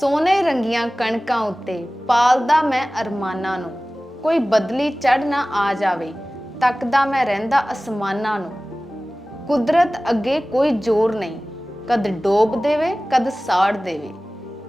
ਸੋਨੇ ਰੰਗੀਆਂ ਕਣਕਾਂ ਉੱਤੇ ਪਾਲਦਾ ਮੈਂ ਅਰਮਾਨਾਂ ਨੂੰ। ਕੋਈ ਬਦਲੀ ਚੜ ਨਾ ਆ ਜਾਵੇ, ਤੱਕਦਾ ਮੈਂ ਰਹਿੰਦਾ ਅਸਮਾਨਾਂ ਨੂੰ। ਕੁਦਰਤ ਅੱਗੇ ਕੋਈ ਜ਼ੋਰ ਨਹੀਂ, ਕਦ ਡੋਬ ਦੇਵੇ, ਕਦ ਸਾੜ ਦੇਵੇ।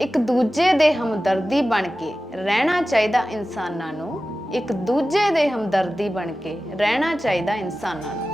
ਇੱਕ ਦੂਜੇ ਦੇ ਹਮਦਰਦੀ ਬਣ ਕੇ ਰਹਿਣਾ ਚਾਹੀਦਾ ਇਨਸਾਨਾਂ ਨੂੰ। ਇੱਕ ਦੂਜੇ ਦੇ ਹਮਦਰਦੀ ਬਣ ਕੇ ਰਹਿਣਾ ਚਾਹੀਦਾ ਇਨਸਾਨਾਂ ਨੂੰ।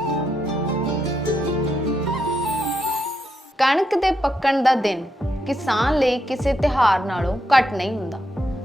ਕਣਕ ਦੇ ਪੱਕਣ ਦਾ ਦਿਨ। ਕਿਸਾਨ ਲਈ ਕਿਸੇ ਤਿਹਾਰ ਨਾਲੋਂ ਘੱਟ ਨਹੀਂ ਹੁੰਦਾ।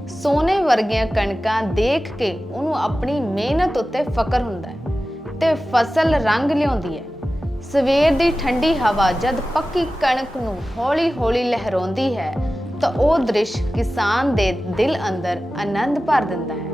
ਸੋਨੇ ਵਰਗੀਆਂ ਕਣਕਾਂ ਦੇਖ ਕੇ ਉਹਨੂੰ ਆਪਣੀ ਮਿਹਨਤ ਉੱਤੇ ਫਕਰ ਹੁੰਦਾ ਹੈ ਤੇ ਫਸਲ ਰੰਗ ਲਿਆਉਂਦੀ ਹੈ। ਸਵੇਰ ਦੀ ਠੰਡੀ ਹਵਾ ਜਦ ਪੱਕੀ ਕਣਕ ਨੂੰ ਹੌਲੀ-ਹੌਲੀ ਲਹਿਰਾਉਂਦੀ ਹੈ, ਤਾਂ ਉਹ ਦ੍ਰਿਸ਼ ਕਿਸਾਨ ਦੇ ਦਿਲ ਅੰਦਰ ਆਨੰਦ ਭਰ ਦਿੰਦਾ ਹੈ।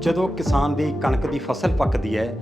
ਜਦੋਂ ਕਿਸਾਨ ਦੀ ਕਣਕ ਦੀ ਫਸਲ ਪੱਕਦੀ ਹੈ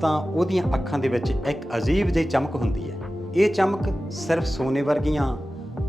ਤਾਂ ਉਹਦੀਆਂ ਅੱਖਾਂ ਦੇ ਵਿੱਚ ਇੱਕ ਅਜੀਬ ਜਿਹੀ ਚਮਕ ਹੁੰਦੀ ਹੈ। ਇਹ ਚਮਕ ਸਿਰਫ ਸੋਨੇ ਵਰਗੀਆਂ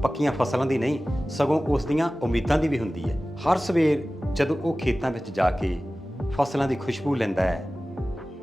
ਪੱਕੀਆਂ ਫਸਲਾਂ ਦੀ ਨਹੀਂ, ਸਗੋਂ ਉਸ ਦੀਆਂ ਉਮੀਦਾਂ ਦੀ ਵੀ ਹੁੰਦੀ ਹੈ। ਹਰ ਸਵੇਰ ਜਦੋਂ ਉਹ ਖੇਤਾਂ ਵਿੱਚ ਜਾ ਕੇ ਫਸਲਾਂ ਦੀ ਖੁਸ਼ਬੂ ਲੈਂਦਾ ਹੈ,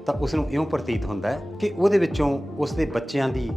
ਤਾਂ ਉਸ ਨੂੰ ਇਉਂ ਪ੍ਰਤੀਤ ਹੁੰਦਾ ਹੈ ਕਿ ਉਹਦੇ ਵਿੱਚੋਂ ਉਸ ਦੇ ਬੱਚਿਆਂ ਦੀ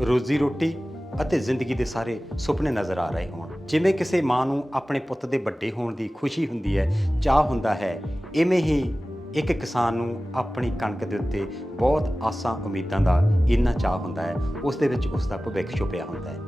ਰੋਜ਼ੀ ਰੋਟੀ ਅਤੇ ਜ਼ਿੰਦਗੀ ਦੇ ਸਾਰੇ ਸੁਪਨੇ ਨਜ਼ਰ ਆ ਰਹੇ ਹੋਣ। ਜਿਵੇਂ ਕਿਸੇ ਮਾਂ ਨੂੰ ਆਪਣੇ ਪੁੱਤ ਦੇ ਵੱਡੇ ਹੋਣ ਦੀ ਖੁਸ਼ੀ ਹੁੰਦੀ ਹੈ ਚਾਹ ਹੁੰਦਾ ਹੈ, ਇਵੇਂ ਹੀ ਇੱਕ ਕਿਸਾਨ ਨੂੰ ਆਪਣੀ ਕਣਕ ਦੇ ਉੱਤੇ ਬਹੁਤ ਆਸਾਂ ਉਮੀਦਾਂ ਦਾ ਇੰਨਾ ਚਾਹ ਹੁੰਦਾ ਹੈ, ਉਸ ਦੇ ਵਿੱਚ ਉਸ ਦਾ ਭਵਿੱਖ ਛੁਪਿਆ ਹੁੰਦਾ ਹੈ।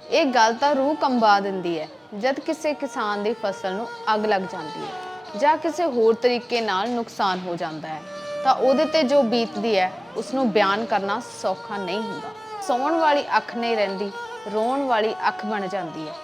ਇਹ ਗੱਲ ਤਾਂ ਰੂਹ ਕੰਬਾ ਦਿੰਦੀ ਹੈ, ਜਦ ਕਿਸੇ ਕਿਸਾਨ ਦੀ ਫਸਲ ਨੂੰ ਅੱਗ ਲੱਗ ਜਾਂਦੀ ਹੈ ਜਾਂ ਕਿਸੇ ਹੋਰ ਤਰੀਕੇ ਨਾਲ ਨੁਕਸਾਨ ਹੋ ਜਾਂਦਾ ਹੈ। ਤਾਂ ਉਹਦੇ ਤੇ ਜੋ ਬੀਤਦੀ ਹੈ ਉਸ ਨੂੰ ਬਿਆਨ ਕਰਨਾ ਸੌਖਾ ਨਹੀਂ ਹੁੰਦਾ। ਸੌਣ ਵਾਲੀ ਅੱਖ ਨਹੀਂ ਰਹਿੰਦੀ, ਰੋਣ ਵਾਲੀ ਅੱਖ ਬਣ ਜਾਂਦੀ ਹੈ।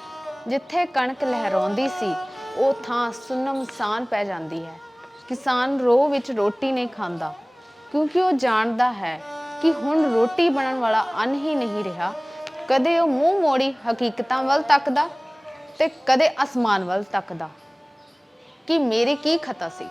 ਜਿੱਥੇ ਕਣਕ ਲਹਿਰਾਉਂਦੀ ਸੀ, ਉਹ ਥਾਂ ਸੁੰਨਮਸਾਨ ਪੈ ਜਾਂਦੀ ਹੈ। ਕਿਸਾਨ ਰੋਹ ਵਿੱਚ ਰੋਟੀ ਨਹੀਂ ਖਾਂਦਾ, ਕਿਉਂਕਿ ਉਹ ਜਾਣਦਾ ਹੈ ਕਿ ਹੁਣ ਰੋਟੀ ਬਣਨ ਵਾਲਾ ਅੰਨ ਹੀ ਨਹੀਂ ਰਿਹਾ। ਕਦੇ ਉਹ ਮੂੰਹ ਮੋੜੀ ਹਕੀਕਤਾਂ ਵੱਲ ਤੱਕਦਾ ਤੇ ਕਦੇ ਅਸਮਾਨ ਵੱਲ ਤੱਕਦਾ। ਕਿ ਮੇਰੀ ਕੀ ਖਤਾ ਸੀ?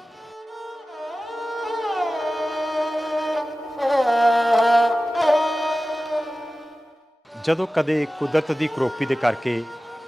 ਜਦੋਂ ਕਦੇ ਕੁਦਰਤ ਦੀ ਕਰੋਪੀ ਦੇ ਕਰਕੇ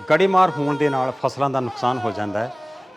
ਗੜੇਮਾਰ ਹੋਣ ਦੇ ਨਾਲ ਫਸਲਾਂ ਦਾ ਨੁਕਸਾਨ ਹੋ ਜਾਂਦਾ ਹੈ,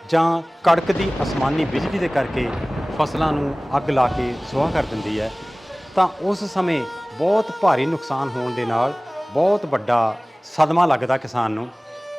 ਜਾਂ ਕੜਕਦੀ ਅਸਮਾਨੀ ਬਿਜਲੀ ਦੇ ਕਰਕੇ ਫਸਲਾਂ ਨੂੰ ਅੱਗ ਲਾ ਕੇ ਸੁਆਹ ਕਰ ਦਿੰਦੀ ਹੈ, ਤਾਂ ਉਸ ਸਮੇਂ ਬਹੁਤ ਭਾਰੀ ਨੁਕਸਾਨ ਹੋਣ ਦੇ ਨਾਲ ਬਹੁਤ ਵੱਡਾ ਸਦਮਾ ਲੱਗਦਾ ਕਿਸਾਨ ਨੂੰ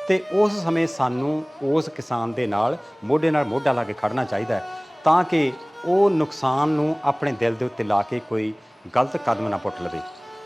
ਤੇ ਉਸ ਸਮੇਂ ਸਾਨੂੰ ਉਸ ਕਿਸਾਨ ਦੇ ਨਾਲ ਮੋਢੇ ਨਾਲ ਮੋਢਾ ਲਾ ਕੇ ਖੜਨਾ ਚਾਹੀਦਾ ਤਾਂ ਕਿ ਉਹ ਨੁਕਸਾਨ ਨੂੰ ਆਪਣੇ ਦਿਲ ਦੇ ਉੱਤੇ ਲਾ ਕੇ ਕੋਈ ਗਲਤ ਕਦਮ ਨਾ ਪੁੱਟ ਲਵੇ।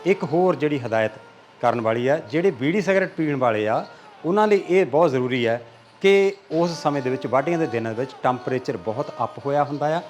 ਇੱਕ ਹੋਰ ਜਿਹੜੀ ਹਦਾਇਤ ਕਰਨ ਵਾਲੀ ਹੈ ਜਿਹੜੇ ਬੀੜੀ ਸਿਗਰਟ ਪੀਣ ਵਾਲੇ ਆ, ਉਹਨਾਂ ਲਈ ਇਹ ਬਹੁਤ ਜ਼ਰੂਰੀ ਹੈ ਕਿ ਉਸ ਸਮੇਂ ਦੇ ਵਿੱਚ, ਵਾਢੀਆਂ ਦੇ ਦਿਨਾਂ ਵਿੱਚ ਟੈਂਪਰੇਚਰ ਬਹੁਤ ਅਪ ਹੋਇਆ ਹੁੰਦਾ ਆ।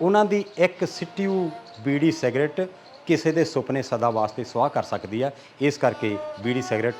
ਉਹਨਾਂ ਦੀ ਇੱਕ ਸਿੱਟਿਊ ਬੀੜੀ ਸਿਗਰਟ ਕਿਸੇ ਦੇ ਸੁਪਨੇ ਸਦਾ ਵਾਸਤੇ ਸੁਆਹ ਕਰ ਸਕਦੀ ਆ। ਇਸ ਕਰਕੇ ਬੀੜੀ ਸਿਗਰਟ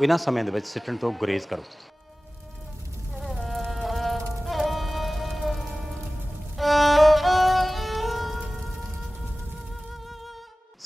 ਇਹਨਾਂ ਸਮਿਆਂ ਦੇ ਵਿੱਚ ਸਿੱਟਣ ਤੋਂ ਗੁਰੇਜ਼ ਕਰੋ।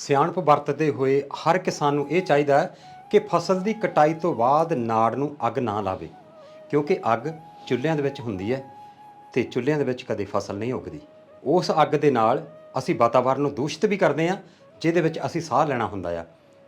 ਸਿਆਣਪ ਵਰਤਦੇ ਹੋਏ ਹਰ ਕਿਸਾਨ ਨੂੰ ਇਹ ਚਾਹੀਦਾ ਹੈ ਕਿ ਫਸਲ ਦੀ ਕਟਾਈ ਤੋਂ ਬਾਅਦ ਨਾੜ ਨੂੰ ਅੱਗ ਨਾ ਲਾਵੇ, ਕਿਉਂਕਿ ਅੱਗ ਚੁੱਲ੍ਹਿਆਂ ਦੇ ਵਿੱਚ ਹੁੰਦੀ ਹੈ ਤੇ ਚੁੱਲ੍ਹਿਆਂ ਦੇ ਵਿੱਚ ਕਦੇ ਫਸਲ ਨਹੀਂ ਉੱਗਦੀ। ਉਸ ਅੱਗ ਦੇ ਨਾਲ ਅਸੀਂ ਵਾਤਾਵਰਣ ਨੂੰ ਦੂਸ਼ਿਤ ਵੀ ਕਰਦੇ ਹਾਂ, ਜਿਹਦੇ ਵਿੱਚ ਅਸੀਂ ਸਾਹ ਲੈਣਾ ਹੁੰਦਾ ਆ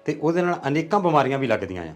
ਤੇ ਉਹਦੇ ਨਾਲ ਅਨੇਕਾਂ ਬਿਮਾਰੀਆਂ ਵੀ ਲੱਗਦੀਆਂ ਆ।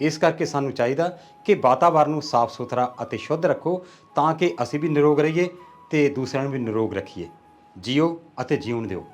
ਇਸ ਕਰਕੇ ਸਾਨੂੰ ਚਾਹੀਦਾ ਕਿ ਵਾਤਾਵਰਣ ਨੂੰ ਸਾਫ਼ ਸੁਥਰਾ ਅਤੇ ਸ਼ੁੱਧ ਰੱਖੋ, ਤਾਂ ਕਿ ਅਸੀਂ ਵੀ ਨਿਰੋਗ ਰਹੀਏ ਤੇ ਦੂਸਰਿਆਂ ਨੂੰ ਵੀ ਨਿਰੋਗ ਰੱਖੀਏ। ਜੀਓ ਅਤੇ ਜੀਉਣ ਦਿਓ।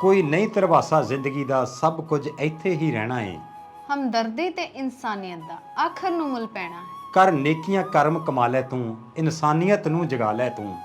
ਕੋਈ ਨਹੀਂ ਤਰਵਾਸਾ ਜ਼ਿੰਦਗੀ ਦਾ ਸਭ ਕੁਝ ਇੱਥੇ ਹੀ ਰਹਿਣਾ ਏ। ਹਮਦਰਦੀ ਤੇ ਇਨਸਾਨੀਅਤ ਦਾ ਆਖਰ ਨੂੰ ਮੁੱਲ ਪੈਣਾ ਹੈ। ਕਰ ਨੇਕੀਆਂ ਕਰਮ ਕਮਾ ਲੈ ਤੂੰ ਇਨਸਾਨੀਅਤ ਨੂੰ ਜਗਾ ਲੈ ਤੂੰ।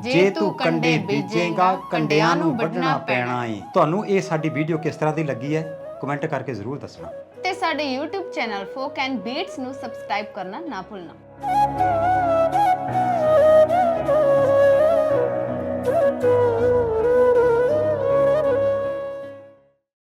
ਜੇ ਤੂੰ ਕੰਡੇ ਬੀਜੇਂਗਾ, ਕੰਡਿਆਂ ਨੂੰ ਵੱਢਣਾ ਪੈਣਾ ਏ। ਤੁਹਾਨੂੰ ਇਹ ਸਾਡੀ ਵੀਡੀਓ ਕਿਸ ਤਰ੍ਹਾਂ ਦੀ ਲੱਗੀ ਹੈ? ਕਮੈਂਟ ਕਰਕੇ ਜ਼ਰੂਰ ਦੱਸਣਾ। ਤੇ ਸਾਡੇ YouTube channel folk and beats ਨੂੰ ਸਬਸਕ੍ਰਾਈਬ ਕਰਨਾ ਨਾ ਭੁੱਲਣਾ।